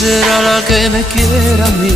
será la que me quiera a mí?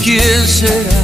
¿Quién será?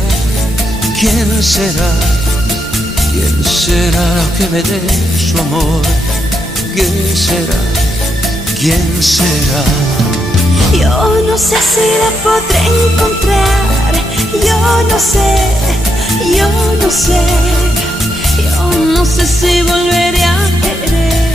¿Quién será? ¿Quién será la que me dé su amor? ¿Quién será? ¿Quién será? Yo no sé si la podré encontrar, yo no sé, yo no sé, yo no sé si volveré a querer,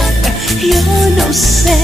yo no sé,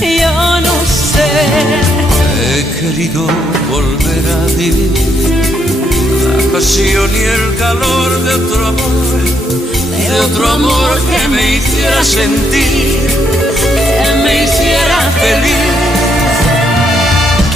yo no sé. He querido volver a vivir la pasión y el calor de otro amor, de otro amor que me hiciera sentir, que me hiciera feliz.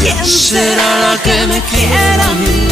¿Quién será la que me quiera a mí?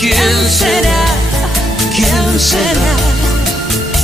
¿Quién será? ¿Quién será?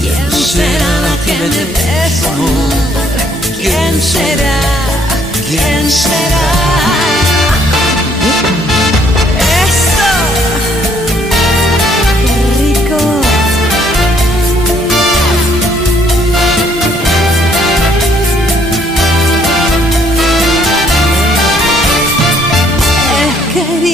¿Quién será la que me dé su amor? ¿Quién será? ¿Quién será?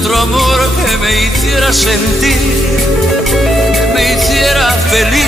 Otro amor que me hiciera sentir, que me hiciera feliz.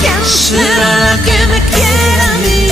¿Quién será la que me quiera a mí?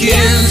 ¿Quién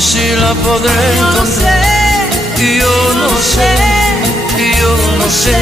sé si la podré encontrar. Yo no sé, yo no sé,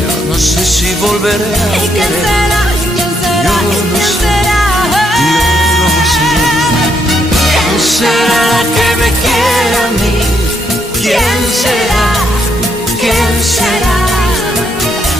yo no sé si volveré a ¿y quién querer. será? ¿Y quién será? Yo ¿Y no quién sé. será? Yo no sé. ¿Quién será la que me quiera a mí? ¿Quién será? ¿Quién será?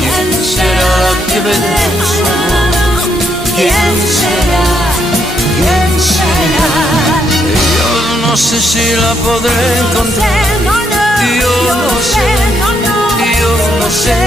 ¿Quién será la que me dé su amor? ¿Quién será? No sé si la podré encontrar. Yo no sé, yo no sé,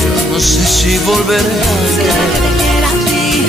yo no sé si volveré a querer.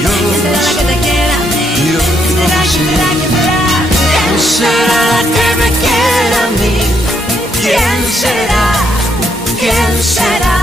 Yo no sé, yo no sé. ¿Quién será la que me quiera a mí? ¿Quién será? ¿Quién será?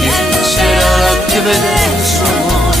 ¿Quién será la que me dé su amor?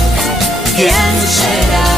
¿Quién será?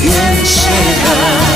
¿Quién será?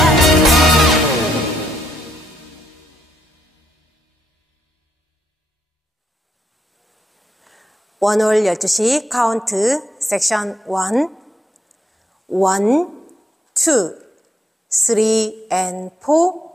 원홀 12시 카운트 섹션 1 1, 2, 3 and 4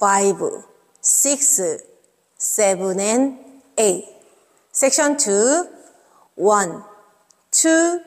5, 6, 7 and 8 섹션 2 1, 2,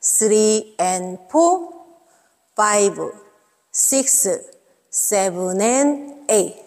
3 and 4 5, 6, 7 and 8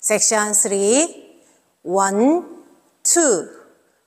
섹션 3 1, 2,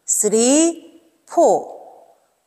three, four,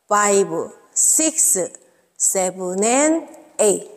five, six, seven, and eight.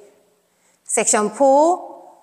Section four,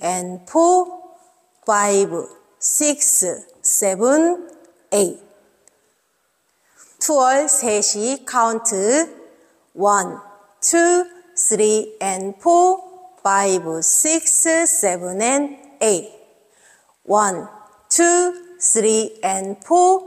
and four, 8. 2월 3시 카운트 1, 2, 3, and 4, 5, 6, 7, and 8. 1, 2, 3, and 4,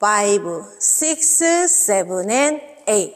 5, 6, 7, and 8.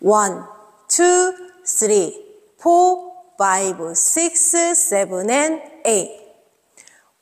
1, 2, 3, 4, 5, 6, 7, and 8.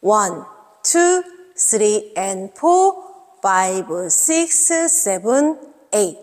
1, 2, 3, and 4, 5, 6, 7, 8.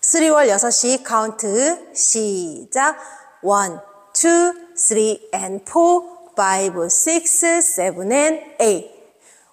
3월 6시 카운트 시작 1, 2, 3, and 4, 5, 6, 7, and 8.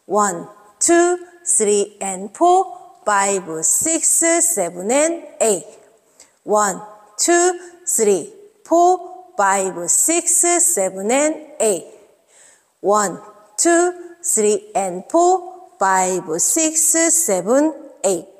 1, 2, 3, and 4, 5, 6, 7, and 8. 1, 2, 3, 4, 5, 6, 7, and 8. 1, 2, 3, and 4, 5, 6, 7, eight.